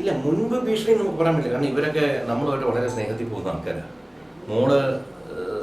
ഇല്ല മുൻപ് ഭീഷണി നമുക്ക് പറയാൻ പറ്റില്ല. കാരണം ഇവരൊക്കെ നമ്മളുമായിട്ട് വളരെ സ്നേഹത്തിൽ പോകുന്ന ആൾക്കാരാണ് മോൾ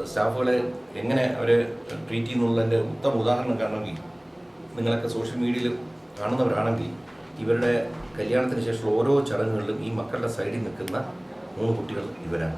സ്റ്റാഫുകളെ എങ്ങനെ അവർ ട്രീറ്റ് ചെയ്യുന്നുള്ളതിന്റെ ഉത്തമ ഉദാഹരണം കാണണമെങ്കിൽ നിങ്ങളൊക്കെ സോഷ്യൽ മീഡിയയിൽ കാണുന്നവരാണെങ്കിൽ ഇവരുടെ കല്യാണത്തിന് ശേഷമുള്ള ഓരോ ചടങ്ങുകളിലും ഈ മക്കളുടെ സൈഡിൽ നിൽക്കുന്ന മൂന്ന് കുട്ടികൾ ഇവരാണ്.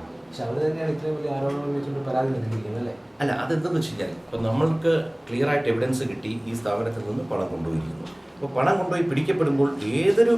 അല്ല? അതെന്തെന്ന് വെച്ച് കഴിഞ്ഞാൽ ഇപ്പം നമ്മൾക്ക് ക്ലിയർ ആയിട്ട് എവിഡൻസ് കിട്ടി ഈ സ്ഥാപനത്തിൽ നിന്ന് പണം കൊണ്ടുപോയിരിക്കുന്നു. അപ്പോൾ പണം കൊണ്ടുപോയി പിടിക്കപ്പെടുമ്പോൾ ഏതൊരു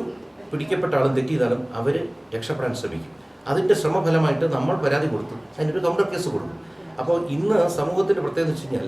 പിടിക്കപ്പെട്ട ആളും തെറ്റിയതാലും അവർ രക്ഷപ്പെടാൻ ശ്രമിക്കും. അതിന്റെ ശ്രമഫലമായിട്ട് നമ്മൾ പരാതി കൊടുത്തു. അതിനൊരു കൗണ്ടർ കേസ് കൊടുക്കും. അപ്പോൾ ഇന്ന് സമൂഹത്തിന്റെ പ്രത്യേകത വെച്ച് കഴിഞ്ഞാൽ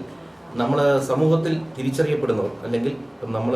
നമ്മൾ സമൂഹത്തിൽ തിരിച്ചറിയപ്പെടുന്നവർ അല്ലെങ്കിൽ നമ്മൾ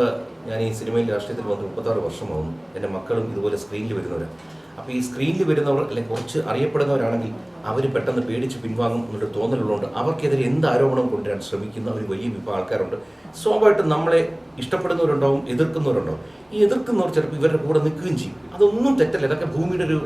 ഞാൻ ഈ സിനിമയിൽ രാഷ്ട്രീയത്തിൽ വന്ന് മുപ്പത്താറ് വർഷമാകുന്നു എന്റെ മക്കളും ഇതുപോലെ സ്ക്രീനിൽ വരുന്നവരാണ് അപ്പോൾ ഈ സ്ക്രീനിൽ വരുന്നവർ അല്ലെങ്കിൽ കുറച്ച് അറിയപ്പെടുന്നവരാണെങ്കിൽ അവർ പെട്ടെന്ന് പേടിച്ച് പിൻവാങ്ങും എന്നൊരു തോന്നലുള്ളതുകൊണ്ട് അവർക്കെതിരെ എന്ത് ആരോപണം കൊണ്ടുവരാൻ ശ്രമിക്കുന്ന ഒരു വലിയ വിഭാഗം ആൾക്കാരുണ്ട്. സ്വാഭാവികമായിട്ടും നമ്മളെ ഇഷ്ടപ്പെടുന്നവരുണ്ടാവും എതിർക്കുന്നവരുണ്ടാവും. ഈ എതിർക്കുന്നവർ ചിലപ്പോൾ ഇവരുടെ കൂടെ നിൽക്കുകയും ചെയ്യും. അതൊന്നും തെറ്റല്ല. ഇതൊക്കെ ഭൂമിയുടെ ഒരു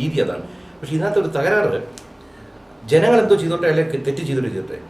രീതി അതാണ്. പക്ഷേ ഇതിനകത്തൊരു തകരാറ് ജനങ്ങൾ എന്തോ ചെയ്തോട്ടെ അല്ലെങ്കിൽ തെറ്റ് ചെയ്തോട്ടെ ചെയ്തോട്ടെ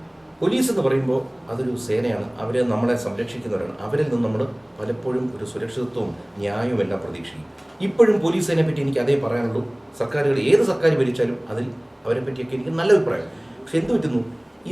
പോലീസ് എന്ന് പറയുമ്പോൾ അതൊരു സേനയാണ്. അവരെ നമ്മളെ സംരക്ഷിക്കുന്നവരാണ്. അവരിൽ നിന്ന് നമ്മൾ പലപ്പോഴും ഒരു സുരക്ഷിതത്വവും ന്യായവും എല്ലാം പ്രതീക്ഷിക്കും. ഇപ്പോഴും പോലീസ് സേനയെ പറ്റി എനിക്ക് അതേ പറയാനുള്ളൂ. സർക്കാരുകൾ ഏത് സർക്കാർ ഭരിച്ചാലും അതിൽ അവരെ പറ്റിയൊക്കെ എനിക്ക് നല്ല അഭിപ്രായം. പക്ഷെ എന്ത് പറ്റുന്നു?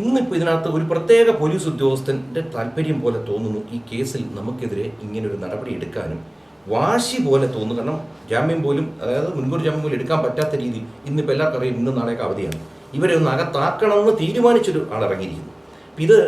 ഇന്നിപ്പോൾ ഇതിനകത്ത് ഒരു പ്രത്യേക പോലീസ് ഉദ്യോഗസ്ഥന്റെ താല്പര്യം പോലെ തോന്നുന്നു ഈ കേസിൽ നമുക്കെതിരെ ഇങ്ങനൊരു നടപടി എടുക്കാനും. വാശി പോലെ തോന്നുന്നു. കാരണം ജാമ്യം പോലും അതായത് മുൻകൂർ ജാമ്യം പോലും എടുക്കാൻ പറ്റാത്ത രീതി ഇന്നിപ്പോൾ എല്ലാവർക്കും അറിയാം ഇന്നും നാളെയൊക്കെ അവധിയാണ്. ഇവരെ ഒന്ന് അകത്താക്കണമെന്ന് തീരുമാനിച്ചൊരു ആളിറങ്ങിയിരിക്കുന്നു. അപ്പം ഇത്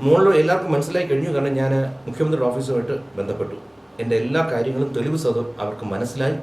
മുകളിൽ എല്ലാവർക്കും മനസ്സിലായി കഴിഞ്ഞു. കാരണം ഞാൻ മുഖ്യമന്ത്രിയുടെ ഓഫീസുമായിട്ട് ബന്ധപ്പെട്ടു. എന്റെ എല്ലാ കാര്യങ്ങളും തെളിവ് സദം അവർക്ക് മനസ്സിലായി.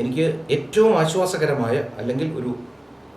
എനിക്ക് ഏറ്റവും ആശ്വാസകരമായ അല്ലെങ്കിൽ ഒരു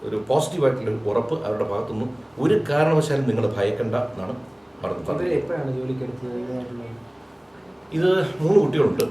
ഒരു പോസിറ്റീവായിട്ടുള്ള ഒരു ഉറപ്പ് അവരുടെ ഭാഗത്തുനിന്നും ഒരു കാരണവശാലും നിങ്ങൾ ഭയക്കണ്ട എന്നാണ് പറഞ്ഞത്? ഇത് മൂന്ന് കുട്ടികളുണ്ട്.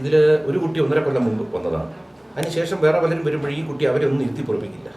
ഇതിൽ ഒരു കുട്ടി ഒന്നര കൊല്ലം മുമ്പ് വന്നതാണ്. അതിനുശേഷം വേറെ പലരും വരുമ്പോൾ ഈ കുട്ടി അവരെ ഒന്നും ഇരുത്തി പൊറപ്പിക്കില്ല.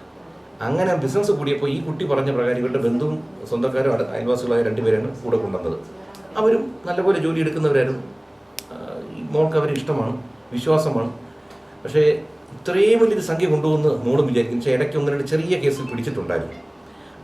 അങ്ങനെ ബിസിനസ് കൂടിയപ്പോൾ ഈ കുട്ടി പറഞ്ഞ പ്രകാരം ഇവരുടെ ബന്ധുവും സ്വന്തക്കാരും അയൽവാസികളായ രണ്ടുപേരാണ് കൂടെ കൊണ്ടുവന്നത്. അവരും നല്ലപോലെ ജോലി എടുക്കുന്നവരായിരുന്നു. മോൾക്ക് അവരെ ഇഷ്ടമാണ് വിശ്വാസമാണ്. പക്ഷേ ഇത്രയും വലിയൊരു സംഖ്യ കൊണ്ടുവന്ന് മോളും വിചാരിക്കും പക്ഷേ ഇടയ്ക്ക് ഒന്ന് രണ്ട് ചെറിയ കേസിൽ പിടിച്ചിട്ടുണ്ടായിരുന്നു.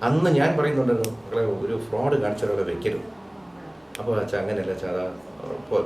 അന്ന് ഞാൻ പറയുന്നുണ്ടായിരുന്നു മക്കളെ ഒരു ഫ്രോഡ് കാണിച്ചവരവിടെ വെക്കരുത്. അപ്പോൾ അച്ഛാ അങ്ങനെയല്ല അച്ഛാ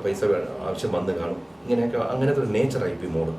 പൈസ ആവശ്യം വന്ന് കാണും. ഇങ്ങനെയൊക്കെ അങ്ങനത്തെ ഒരു നേച്ചറായി ഇപ്പോൾ മോൾ.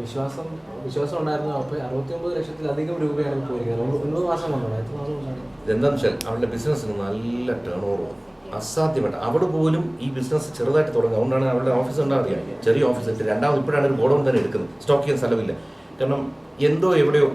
വിശ്വാസം വിശ്വാസം ഉണ്ടായിരുന്നു? അപ്പൊ അറുപത്തി ഒമ്പത് ലക്ഷത്തിലധികം രൂപയാണ് പോയിരിക്കുന്നത് ഒൻപത് മാസം കൊണ്ടാണ്. എത്ര മാസം ഇതെന്താണെന്ന് വെച്ചാൽ അവളുടെ ബിസിനസ്സിന് നല്ല ടേൺ ഓവർ അസാധ്യമായിട്ട്. അവിടെ പോലും ഈ ബിസിനസ് ചെറുതായിട്ട് തുടങ്ങുക അതുകൊണ്ടാണ് അവരുടെ ഓഫീസ് ഉണ്ടാ അറിയാം ചെറിയ ഓഫീസ് രണ്ടാമത് ഇപ്പോഴാണ് ഒരു ഗോഡൗൺ തന്നെ എടുക്കുന്നത്. സ്റ്റോക്ക് ചെയ്യാൻ സ്ഥലമില്ല. കാരണം എന്തോ എവിടെയോ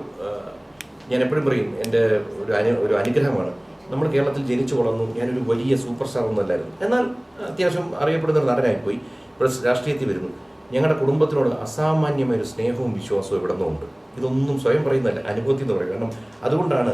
ഞാൻ എപ്പോഴും പറയും എന്റെ ഒരു അനു ഒരു അനുഗ്രഹമാണ്. നമ്മൾ കേരളത്തിൽ ജനിച്ചു വളർന്നു ഞാനൊരു വലിയ സൂപ്പർ സ്റ്റാർ ഒന്നും അല്ലായിരുന്നു. എന്നാൽ അത്യാവശ്യം അറിയപ്പെടുന്ന ഒരു നടനായിപ്പോയി. ഇപ്പോൾ രാഷ്ട്രീയത്തിൽ വരുന്നു. ഞങ്ങളുടെ കുടുംബത്തിനോട് അസാമാന്യമായ ഒരു സ്നേഹവും വിശ്വാസവും ഇവിടെ നിന്നുണ്ട്. ഇതൊന്നും സ്വയം പറയുന്നതല്ല അനുഭവത്തിൽ എന്ന് പറയും. കാരണം അതുകൊണ്ടാണ്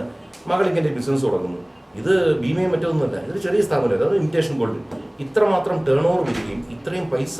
മകൾ ഇങ്ങനെ ബിസിനസ് തുടങ്ങുന്നു ഇത് ഭീമയും മറ്റൊന്നുമല്ല ഇതൊരു ചെറിയ സ്ഥാപനമല്ല അത് ഇമിറ്റേഷൻ ഗോൾഡ് ഇത്രമാത്രം ടേൺ ഓവർ വരികയും ഇത്രയും പൈസ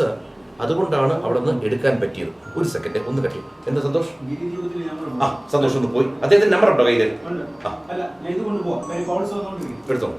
അതുകൊണ്ടാണ് അവിടെ നിന്ന് എടുക്കാൻ പറ്റിയത്. ഒരു സെക്കൻഡ് ഒന്ന് കട്ടി എന്താ സന്തോഷം? ആ സന്തോഷം ഒന്ന് പോയി. അദ്ദേഹത്തിന്റെ നമ്പർ ഉണ്ടോ കയ്യിൽ എടുത്തോ.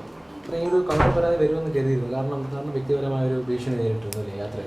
ഒരു കൗണ്ടർ വരുമെന്ന് കരുതിയിരുന്നു. കാരണം കാരണം വ്യക്തിപരമായ ഒരു ഭീഷണി നേരിട്ടിരുന്നു അല്ലേ?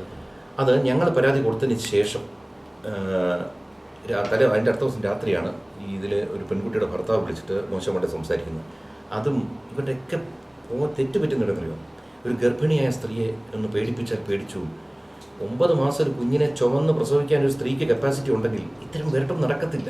അത് ഞങ്ങൾ പരാതി കൊടുത്തതിന് ശേഷം തല അതിന്റെ അടുത്ത ദിവസം രാത്രിയാണ് ഈ ഇതിൽ ഒരു പെൺകുട്ടിയുടെ ഭർത്താവ് വിളിച്ചിട്ട് മോശമായിട്ട് സംസാരിക്കുന്നത്. അതും ഇവരുടെയൊക്കെ തെറ്റ് പറ്റുന്നുണ്ടെന്നറിയോ ഒരു ഗർഭിണിയായ സ്ത്രീയെ ഒന്ന് പേടിപ്പിച്ചാൽ പേടിച്ചു. ഒമ്പത് മാസം ഒരു കുഞ്ഞിനെ ചുമന്ന് പ്രസവിക്കാൻ ഒരു സ്ത്രീക്ക് കപ്പാസിറ്റി ഉണ്ടെങ്കിൽ ഇത്തരം വിരട്ടം നടക്കത്തില്ല.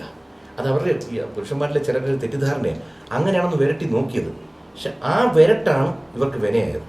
അത് അവരുടെ പുരുഷന്മാരിലെ ചിലരുടെ തെറ്റിദ്ധാരണയാണ്. അങ്ങനെയാണെന്ന് വിരട്ടി നോക്കിയത്. പക്ഷെ ആ വിരട്ടാണ് ഇവർക്ക് വിനയായത്.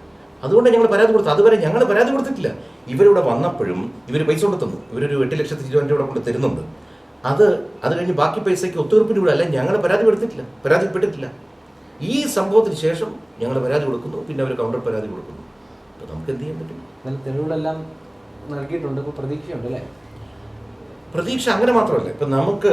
അതുകൊണ്ട് ഞങ്ങൾ പരാതി കൊടുത്തു അതുവരെ ഞങ്ങൾ പരാതി കൊടുത്തിട്ടില്ല. ഇവരിവിടെ വന്നപ്പോഴും ഇവർ പൈസ കൊണ്ട് തന്നു. ഇവരൊരു എട്ട് ലക്ഷത്തി ഇരുപതിന്റെ രൂപ കൊണ്ട് തരുന്നുണ്ട്. അത് അത് കഴിഞ്ഞ് ബാക്കി പൈസയ്ക്ക് ഒത്തുതീർപ്പിന് കൂടെ അല്ല. ഞങ്ങൾ പരാതി കൊടുത്തിട്ടില്ല. പരാതിപ്പെട്ടിട്ടില്ല. ഈ സംഭവത്തിന് ശേഷം ഞങ്ങൾ പരാതി കൊടുക്കുന്നു. പിന്നെ അവർ കൗണ്ടർ പരാതി കൊടുക്കുന്നു. അപ്പോൾ നമുക്ക് എന്ത് ചെയ്യാൻ പറ്റും? തെളിവുകളെല്ലാം നൽകിയിട്ടുണ്ട്. ഇപ്പോൾ പ്രതീക്ഷയുണ്ട് അല്ലേ? പ്രതീക്ഷ അങ്ങനെ മാത്രമല്ല. ഇപ്പം നമുക്ക്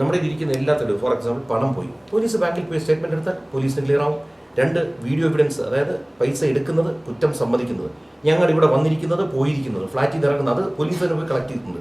നമ്മുടെ ഇരിക്കുന്ന എല്ലാ തെളിവും. ഫോർ എക്സാമ്പിൾ പണം പോയി. പോലീസ് ബാങ്കിൽ പോയി സ്റ്റേറ്റ്മെന്റ് എടുത്താൽ പോലീസിന് ക്ലിയർ ആവും. രണ്ട് വീഡിയോ എവിഡൻസ് അതായത് പൈസ എടുക്കുന്നത് കുറ്റം സമ്മതിക്കുന്നത്. ഞങ്ങൾ ഇവിടെ വന്നിരിക്കുന്നത് പോയിരിക്കുന്നത്. ഫ്ലാറ്റിൽ ഇറങ്ങുന്നത് അത് പോലീസ് തന്നെ പോയി കളക്ട് ചെയ്തിട്ടുണ്ട്.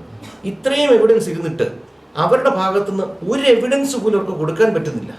ഇത്രയും എവിഡൻസ് ഇരുന്നിട്ട് അവരുടെ ഭാഗത്തുനിന്ന് ഒരു എവിഡൻസ് പോലും അവർക്ക് കൊടുക്കാൻ പറ്റുന്നില്ല.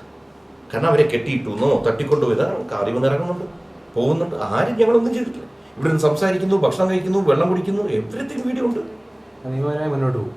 കാരണം അവരെ കെട്ടിയിട്ടുന്നോ തട്ടിക്കൊണ്ടുപോയതാണ് കാറി വന്ന് ഇറങ്ങുന്നുണ്ട്. പോകുന്നുണ്ട്. ആരും ഞങ്ങളൊന്നും ചെയ്തിട്ടില്ല. ഇവിടെ നിന്ന് സംസാരിക്കുന്നു ഭക്ഷണം കഴിക്കുന്നു വെള്ളം കുടിക്കുന്നു എവറിത്തിങ് വീഡിയോ ഉണ്ട്. അനിവാര്യമായി മുന്നോട്ട് പോകും.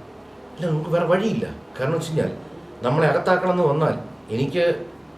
ഇല്ല നമുക്ക് വേറെ വഴിയില്ല. കാരണം വെച്ച് കഴിഞ്ഞാൽ നമ്മളെ അകത്താക്കണം എന്ന് വന്നാൽ എനിക്ക്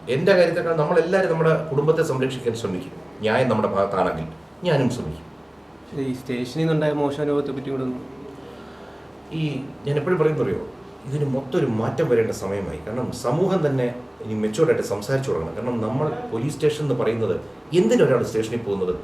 എന്റെ കാര്യത്തേക്കാൾ നമ്മളെല്ലാവരും നമ്മുടെ കുടുംബത്തെ സംരക്ഷിക്കാൻ ശ്രമിക്കും. ന്യായം നമ്മുടെ ഭാഗത്താണെങ്കിൽ ഞാനും ശ്രമിക്കും. ഈ സ്റ്റേഷനിൽ നിന്നുണ്ടായ മോശാനുഭവത്തെ പറ്റി കൂടെ ഈ ഞാൻ എപ്പോഴും പറയുന്നറിയോ ഇതിന് മൊത്തം ഒരു മാറ്റം വരേണ്ട സമയമായി. കാരണം സമൂഹം തന്നെ ഇനി മെച്ചൂർഡായിട്ട് സംസാരിച്ചു തുടങ്ങണം. കാരണം നമ്മൾ പോലീസ് സ്റ്റേഷൻ എന്ന് പറയുന്നത് എന്തിനൊരാൾ സ്റ്റേഷനിൽ പോകുന്നത്?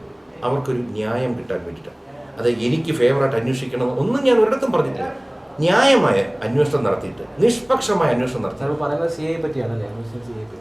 അവർക്കൊരു ന്യായം കിട്ടാൻ വേണ്ടിയിട്ടാണ്. അത് എനിക്ക് ഫേവറായിട്ട് അന്വേഷിക്കണം ഒന്നും ഞാൻ ഒരിടത്തും പറഞ്ഞിട്ടില്ല. ന്യായമായ അന്വേഷണം നടത്തിയിട്ട് നിഷ്പക്ഷമായ അന്വേഷണം നടത്തി. പറയുന്നത് സി എ പറ്റിയാണല്ലേ?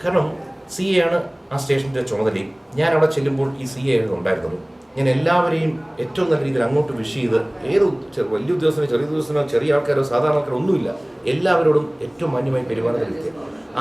കാരണം സി എ ആണ് ആ സ്റ്റേഷന്റെ ചുമതലയും. ഞാൻ അവിടെ ചെല്ലുമ്പോൾ ഈ സി എ ആയിരുന്നു ഉണ്ടായിരുന്നത്. ഞാൻ എല്ലാവരെയും ഏറ്റവും നല്ല രീതിയിൽ അങ്ങോട്ട് വിഷ് ചെയ്ത് ഏത് വലിയ ഉദ്യോഗസ്ഥനോ ചെറിയ ഉദ്യോഗസ്ഥനോ ചെറിയ ആൾക്കാരോ സാധാരണ ആൾക്കാരോ ഒന്നുമില്ല. എല്ലാവരോടും ഏറ്റവും മാന്യമായി പെരുമാറുന്ന വ്യക്തി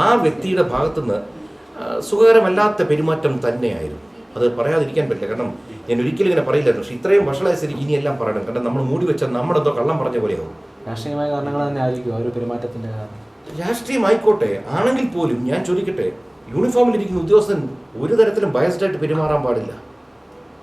ആ വ്യക്തിയുടെ ഭാഗത്തുനിന്ന് നിന്ന് സുഖകരമല്ലാത്ത പെരുമാറ്റം തന്നെയായിരുന്നു. അത് പറയാതിരിക്കാൻ പറ്റില്ല. കാരണം ഞാൻ ഒരിക്കലും ഇങ്ങനെ പറയില്ലായിരുന്നു. പക്ഷേ ഇത്രയും വഷളായ സ്ഥിതി ഇനിയെല്ലാം പറയണം. കാരണം നമ്മൾ മൂടി വെച്ചാൽ നമ്മളെന്തോ കള്ളം പറഞ്ഞ പോലെയാവും. രാഷ്ട്രീയമായ കാരണങ്ങൾ തന്നെ ആയിരിക്കും ആ ഒരു പെരുമാറ്റത്തിന്റെ കാരണം. രാഷ്ട്രീയമായിക്കോട്ടെ ആണെങ്കിൽ പോലും ഞാൻ ചോദിക്കട്ടെ യൂണിഫോമിൽ ഇരിക്കുന്ന ഉദ്യോഗസ്ഥൻ ഒരു തരത്തിലും ബയസ്ഡായിട്ട് പെരുമാറാൻ പാടില്ല.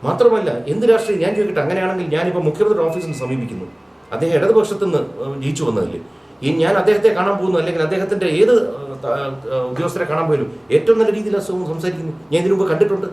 മാത്രമല്ല എന്ത് രാഷ്ട്രീയം? ഞാൻ ചോദിക്കട്ടെ അങ്ങനെയാണെങ്കിൽ ഞാനിപ്പോൾ മുഖ്യമന്ത്രി ഓഫീസിൽ നിന്ന് സമീപിക്കുന്നു. അദ്ദേഹം ഇടതുപക്ഷത്തു നിന്ന് ജയിച്ചു വന്നതല്ലേ? ഈ ഞാൻ അദ്ദേഹത്തെ കാണാൻ പോകുന്നു അല്ലെങ്കിൽ അദ്ദേഹത്തിന്റെ ഏത് ഉദ്യോഗസ്ഥരെ കാണാൻ പോയാലും ഏറ്റവും നല്ല രീതിയിൽ അസുഖം സംസാരിക്കുന്നു. ഞാൻ ഇതിനു മുമ്പ് കണ്ടിട്ടുണ്ട്.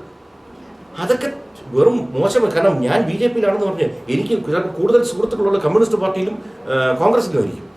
അതൊക്കെ വെറും മോശം കാരണം ഞാൻ ബി ജെ പിയിലാണെന്ന് പറഞ്ഞ് എനിക്ക് കൂടുതൽ സുഹൃത്തുക്കളുള്ള കമ്മ്യൂണിസ്റ്റ് പാർട്ടിയിലും കോൺഗ്രസിലും ആയിരിക്കും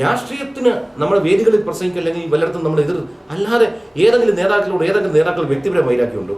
രാഷ്ട്രീയത്തിന് നമ്മൾ വേദികളിൽ പ്രസംഗിക്കുക അല്ലെങ്കിൽ പലയിടത്തും നമ്മൾ എതിർ അല്ലാതെ ഏതെങ്കിലും നേതാക്കളോട് ഏതെങ്കിലും നേതാക്കൾ വ്യക്തിപരം വൈരാഗ്യമുണ്ടോ?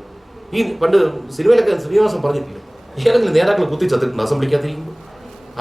ഈ പണ്ട് സിനിമയിലൊക്കെ ശ്രീനിവാസൻ പറഞ്ഞിട്ടില്ല? ഏതെങ്കിലും നേതാക്കൾ കുത്തിച്ചത്തിട്ടുണ്ട്? അസംബ്ലിക്കകത്തിരിക്കുമ്പോൾ?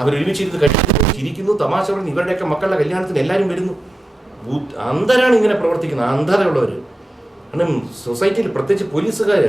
അവരൊരുമിച്ചിരുന്ന് കഴിക്കുന്നു ചിരിക്കുന്നു തമാശ പറയുന്നു ഇവരുടെയൊക്കെ മക്കളുടെ കല്യാണത്തിന് എല്ലാവരും വരുന്നു. അന്ധരാണ് ഇങ്ങനെ പ്രവർത്തിക്കുന്നത് അന്ധരയുള്ളവർ കാരണം സൊസൈറ്റിയിൽ പ്രത്യേകിച്ച് പോലീസുകാർ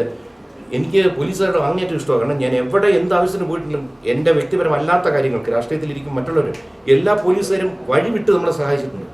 എനിക്ക് പോലീസുകാരുടെ അങ്ങേറ്റം ഇഷ്ടമാണ്. കാരണം ഞാൻ എവിടെ എന്ത് ആവശ്യത്തിന് പോയിട്ടില്ലും എന്റെ വ്യക്തിപരമല്ലാത്ത കാര്യങ്ങൾക്ക് രാഷ്ട്രീയത്തിലിരിക്കും മറ്റുള്ളവർ എല്ലാ പോലീസുകാരും വഴിവിട്ട് നമ്മളെ സഹായിച്ചിട്ടുണ്ട്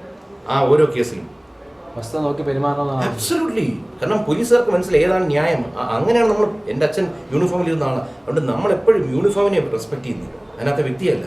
ആ ഓരോ കേസിലും. നോക്കി കാരണം പോലീസുകാർക്ക് മനസ്സിലായി ഏതാണ് ന്യായം? അങ്ങനെയാണ് നമ്മൾ എന്റെ അച്ഛൻ യൂണിഫോമിൽ ഇരുന്നാണ് അതുകൊണ്ട് നമ്മൾ എപ്പോഴും യൂണിഫോമിനെ റെസ്പെക്ട് ചെയ്യുന്നു. അതിനകത്തെ വ്യക്തിയല്ല.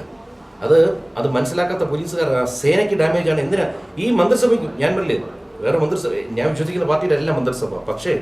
അത് അത് മനസ്സിലാക്കാത്ത പോലീസുകാർ സേനയ്ക്ക് ഡാമേജ് ആണ്. എന്തിനാ? ഈ മന്ത്രിസഭയ്ക്ക് ഞാൻ പറയില്ലേ വേറെ മന്ത്രിസഭ ഞാൻ വിശ്വസിക്കുന്ന പാർട്ടിയുടെ അല്ല മന്ത്രിസഭ പക്ഷേ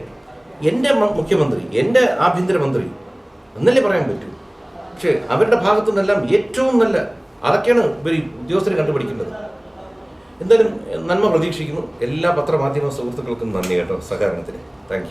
എന്റെ മുഖ്യമന്ത്രി എന്റെ ആഭ്യന്തരമന്ത്രി എന്നല്ലേ പറയാൻ പറ്റൂ? പക്ഷേ അവരുടെ ഭാഗത്തു നിന്നെല്ലാം ഏറ്റവും നല്ല അതൊക്കെയാണ് ഇവർ ഉദ്യോഗസ്ഥരെ കണ്ടുപിടിക്കേണ്ടത് എന്തായാലും നന്മ പ്രതീക്ഷിക്കുന്നു. എല്ലാ പത്രമാധ്യമ സുഹൃത്തുക്കൾക്കും നന്ദി കേട്ടോ സഹകരണത്തിന്. താങ്ക്